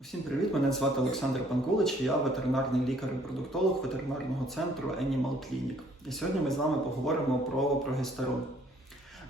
Всім привіт! Мене звати Олександр Панкулич, я ветеринарний лікар і продуктолог ветеринарного центру Animal Clinic. І сьогодні ми з вами поговоримо про прогестерон.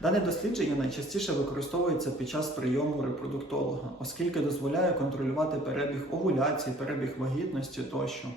Дане дослідження найчастіше використовується під час прийому репродуктолога, оскільки дозволяє контролювати перебіг овуляції, перебіг вагітності тощо.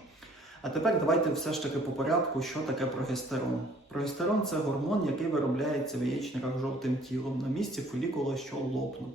А тепер давайте все ж таки по порядку, що таке прогестерон. Прогестерон це гормон, який виробляється в яєчниках жовтим тілом на місці фолікула, що лопнув.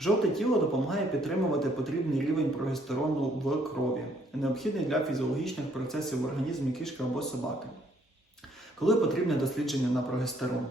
Жовте тіло допомагає підтримувати потрібний рівень прогестерону в крові, необхідний для фізіологічних процесів в організмі кішки або собаки. Коли потрібне дослідження на прогестерон?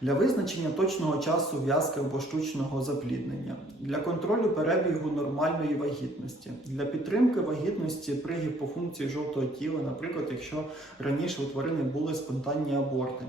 Для визначення точного часу в'язки або штучного запліднення, для контролю перебігу нормальної вагітності, для підтримки вагітності при гіпофункції жовтого тіла, наприклад, якщо раніше у тварини були спонтанні аборти,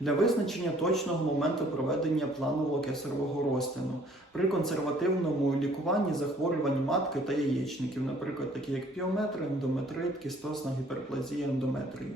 для визначення точного моменту проведення планового кесарового розтину, при консервативному лікуванні захворювань матки та яєчників, наприклад, такі як піометри, ендометрит, кістосна гіперплазія ендометрію.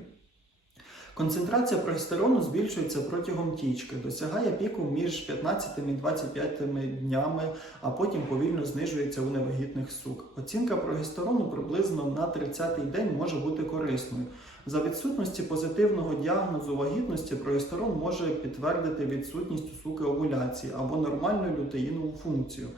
Концентрація прогестерону збільшується протягом тічки, досягає піку між 15 і 25 днями, а потім повільно знижується у невагітних сук. Оцінка прогестерону приблизно на 30-й день може бути корисною. За відсутності позитивного діагнозу вагітності прогестерон може підтвердити відсутність у суки овуляції або нормальну лютеїнову функцію.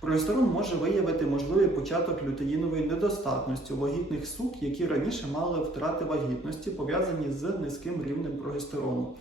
Прогестерон може виявити можливий початок лютеїнової недостатності у вагітних сук, які раніше мали втрати вагітності, пов'язані з низьким рівнем прогестерону.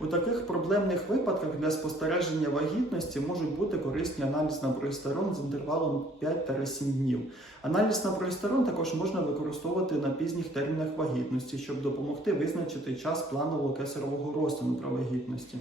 У таких проблемних випадках для спостереження вагітності можуть бути корисні аналіз на прогестерон з інтервалом 5-7 днів. Аналіз на прогестерон також можна використовувати на пізніх термінах вагітності, щоб допомогти визначити час планового кесарового розтину при вагітності.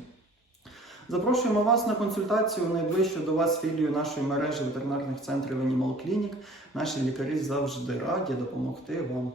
Запрошуємо вас на консультацію найближчу до вас філію нашої мережі ветеринарних центрів Animal Clinic. Наші лікарі завжди раді допомогти вам.